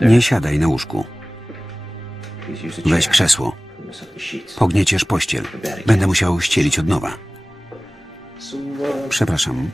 Nie siadaj na łóżku. Weź krzesło. Pognieciesz pościel. Będę musiał ścielić od nowa. Przepraszam.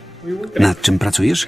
Nad czym pracujesz?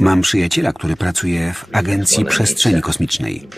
Mam przyjaciela, który pracuje w Agencji Przestrzeni Kosmicznej.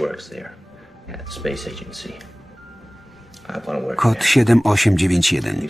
Kod 7891.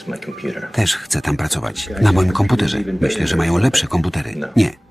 Też chcę tam pracować. Na moim komputerze. Myślę, że mają lepsze komputery. Nie.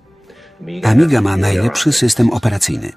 Amiga ma najlepszy system operacyjny.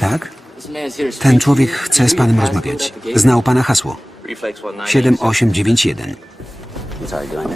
Tak? Ten człowiek chce z panem rozmawiać. Znał pana hasło. 7891.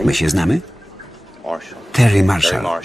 My się znamy? Terry Marshall.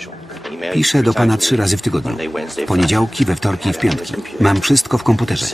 Piszę do pana trzy razy w tygodniu. W poniedziałki, we wtorki i w piątki. Mam wszystko w komputerze.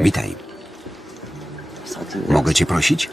Witaj. Mogę cię prosić?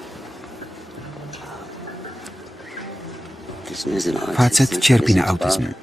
Facet cierpi na autyzm.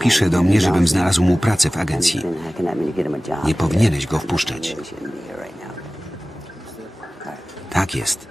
Pisze do mnie, żebym znalazł mu pracę w agencji. Nie powinieneś go wpuszczać. Tak jest.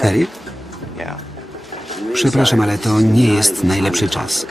Terry? Przepraszam, ale to nie jest najlepszy czas.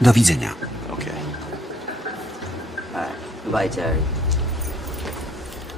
Do widzenia.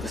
Bye,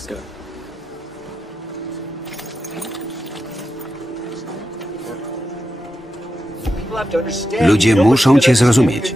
Terry. Ludzie muszą cię zrozumieć.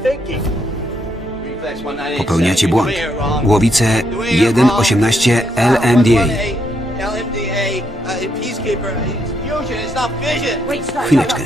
Popełniacie błąd. Głowice 1.18 LMDA. Chwileczkę.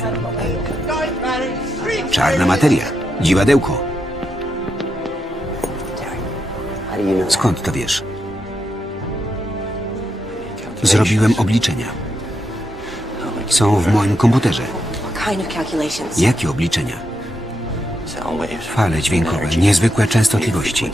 Czarna materia. Dziwadełko. Skąd to wiesz? Zrobiłem obliczenia. Są w moim komputerze. Jakie obliczenia? Fale dźwiękowe, niezwykłe częstotliwości.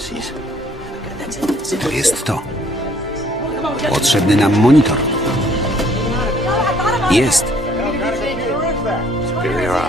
To jest to. Potrzebny nam monitor. Jest.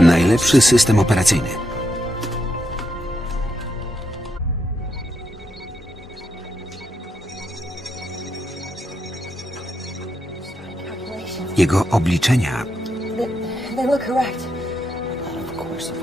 Najlepszy system operacyjny. Jego obliczenia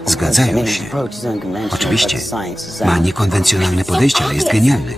zgadzają się. Oczywiście. Ma niekonwencjonalne podejście, ale jest genialny.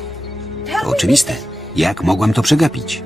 To oczywiste. Jak mogłam to przegapić?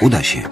Uda się.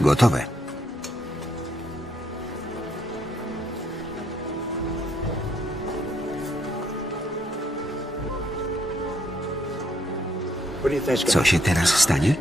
Gotowe. Co się teraz stanie?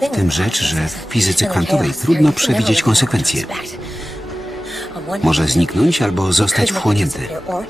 Thing. Tym rzecz, że w fizyce kwantowej trudno przewidzieć konsekwencje. Może zniknąć albo zostać wchłonięty. Or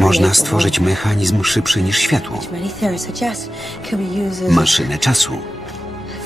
Można stworzyć mechanizm szybszy niż światło. Maszynę czasu.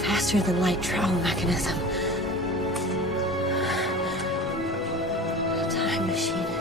a faster than light travel mechanism. A time machine.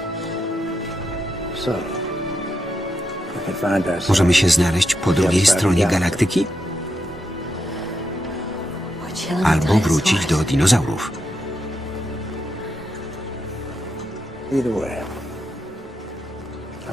Możemy się znaleźć po drugiej stronie galaktyki albo wrócić do dinozaurów.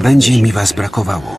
Będzie mi was brakowało.